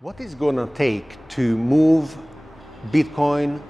What is going to take to move Bitcoin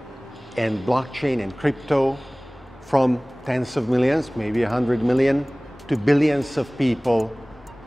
and blockchain and crypto from tens of millions, maybe 100 million, to billions of people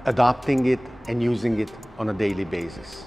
adopting it and using it on a daily basis?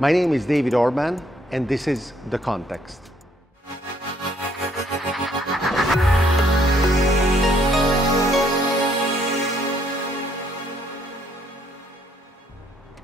My name is David Orban, and this is The Context.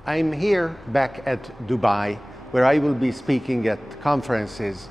I'm here back at Dubai where I will be speaking at conferences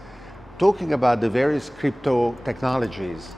talking about the various crypto technologies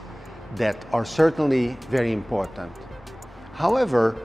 that are certainly very important. However,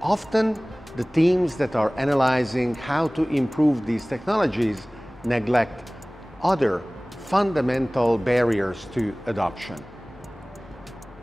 often the teams that are analyzing how to improve these technologies neglect other fundamental barriers to adoption.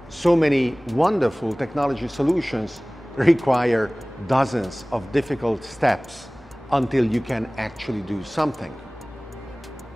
So many wonderful technology solutions require dozens of difficult steps until you can actually do something.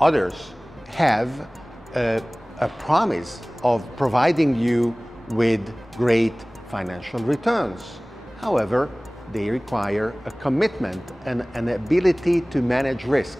Others have a, a, promise of providing you with great financial returns. However, they require a commitment and an ability to manage risk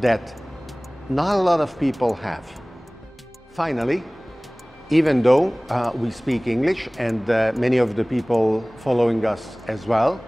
that not a lot of people have. Finally, even though uh, we speak English and uh, many of the people following us as well,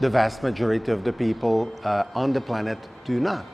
the vast majority of the people uh, on the planet do not.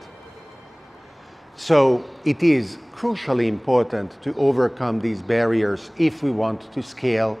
So it is crucially important to overcome these barriers if we want to scale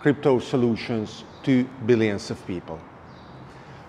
crypto solutions to billions of people.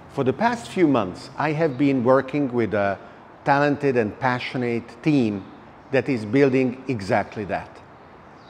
For the past few months, I have been working with a talented and passionate team that is building exactly that.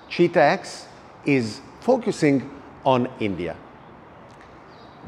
CheetahX is focusing on India.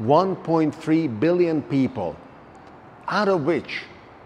1.3 billion people, out of which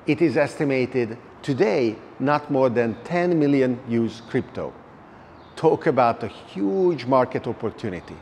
it is estimated today not more than 10 million use crypto. Talk about a huge market opportunity.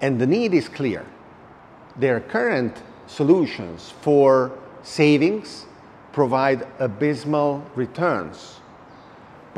And the need is clear. Their current solutions for savings provide abysmal returns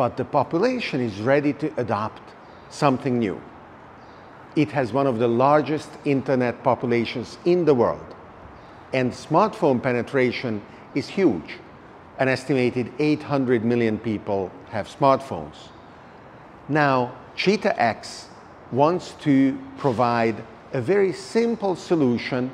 but the population is ready to adopt something new. It has one of the largest internet populations in the world, and smartphone penetration is huge. An estimated 800 million people have smartphones. Now, CheetahX wants to provide a very simple solution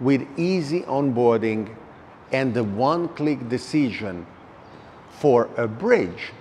with easy onboarding and the one-click decision for a bridge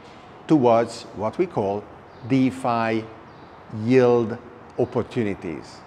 towards what we call DeFi yield opportunities,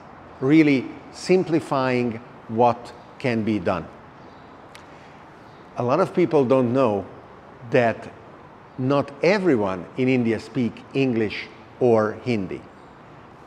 really simplifying what can be done. A lot of people don't know that not everyone in India speak English or Hindi.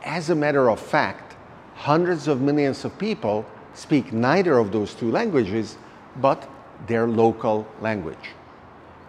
As a matter of fact, hundreds of millions of people speak neither of those two languages, but their local language.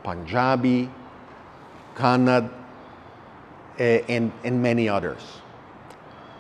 Punjabi, Kannada, uh, and, and many others.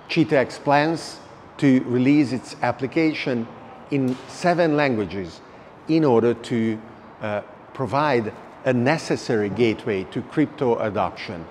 CheetahX plans to release its application in seven languages in order to uh, provide a necessary gateway to crypto adoption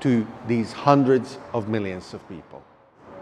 to these hundreds of millions of people.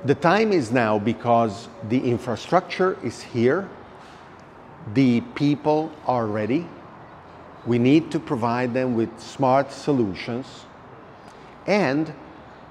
The time is now because the infrastructure is here, the people are ready, we need to provide them with smart solutions and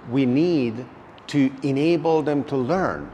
we need to enable them to learn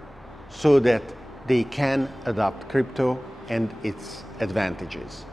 so that they can adopt crypto and its advantages.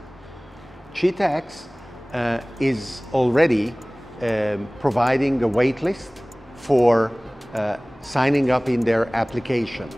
CheetahX uh, is already um, providing a waitlist for uh, signing up in their application.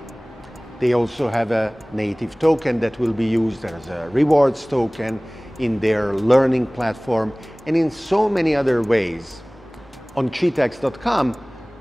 They also have a native token that will be used as a rewards token in their learning platform, and in so many other ways. On cheetahx.com,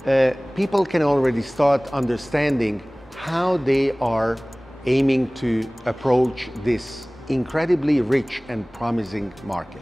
uh, people can already start understanding how they are aiming to approach this incredibly rich and promising market.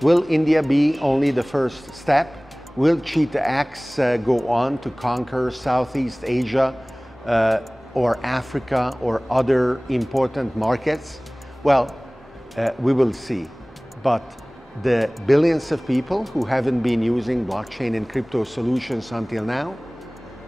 Will India be only the first step? Will CheetahX uh, go on to conquer Southeast Asia uh, or Africa or other important markets? Well, uh, we will see. But the billions of people who haven't been using blockchain and crypto solutions until now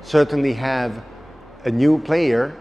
certainly have a new player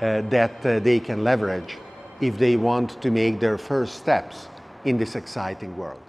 uh, that uh, they can leverage if they want to make their first steps in this exciting world.